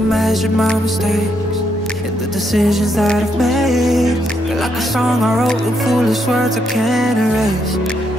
measured my mistakes and the decisions that I've made. Like a song I wrote with foolish words I can't erase.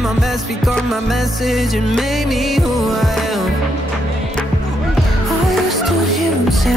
My mess become my message and made me who I am. I used to hear him say,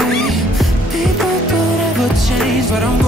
people don't ever change, but I'm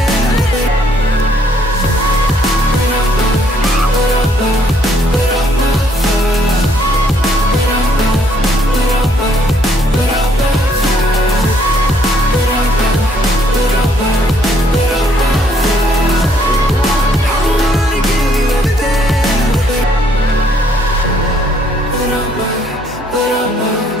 but I'm, not. but I'm. not.